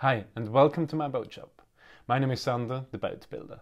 Hi, and welcome to my boat shop. My name is Sander, the boat builder.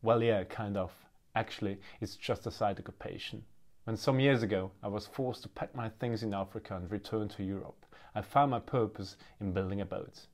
Well, yeah, kind of. Actually, it's just a side occupation. When some years ago I was forced to pack my things in Africa and return to Europe, I found my purpose in building a boat.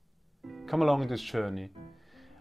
Come along this journey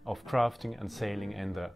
of crafting and sailing in the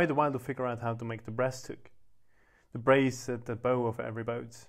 quite a while to figure out how to make the breast hook, the brace at the bow of every boat.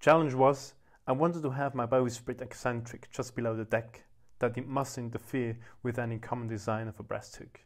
Challenge was I wanted to have my bowsprit eccentric just below the deck, that it must interfere with any common design of a breast hook.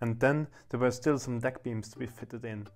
And then there were still some deck beams to be fitted in.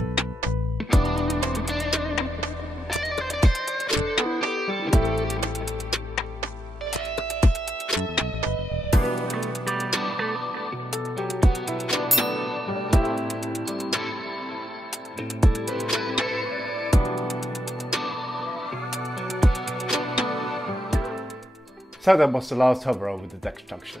So that was the last hover over the deck structure.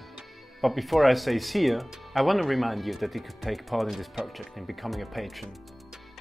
But before I say see you, I want to remind you that you could take part in this project in becoming a patron.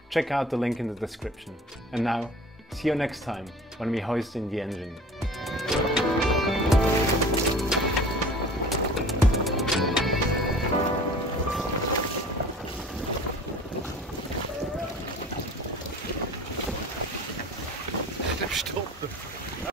Check out the link in the description. And now, see you next time when we hoist in the engine.